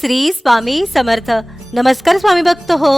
श्री स्वामी समर्थ. नमस्कार स्वामी भक्त हो.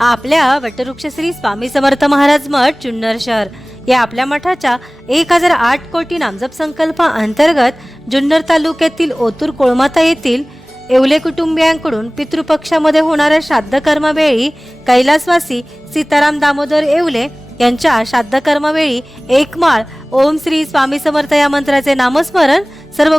आपल्या वटवृक्ष श्री स्वामी समर्थ महाराज मठ जुन्नर शहर. या आपल्या मठाच्या एक हजार आठ कोटी नामजप संकल्पा अंतर्गत जुन्नर तालुक्यातील ओतूर कोळमाता येथील येवले कुटुंबियांकडून पितृपक्षामध्ये होणाऱ्या श्राद्ध कर्मावेळी कैलासवासी सीताराम दामोदर येवले यांच्या श्राद्ध कर्मावेळी एक माळ ओम श्री स्वामी समर्थ या मंत्राचे नामस्मरण सर्व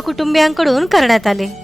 कुटुंबियांकडून करण्यात आले.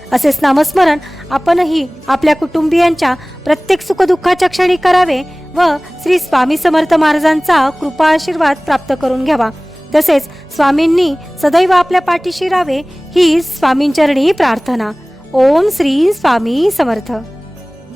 असेच नामस्मरण आपणही आपल्या कुटुंबियांच्या प्रत्येक सुखदुःखाच्या क्षणी करावे व श्री स्वामी समर्थ महाराजांचा कृपा आशीर्वाद प्राप्त करून घ्यावा. तसेच स्वामींनी सदैव आपल्या पाठीशी राहावे ही स्वामींचरणी प्रार्थना. ओम श्री स्वामी समर्थ.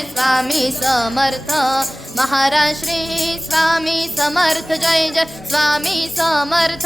स्वामी समर्थ. महाराज श्री स्वामी समर्थ. जय जय स्वामी समर्थ.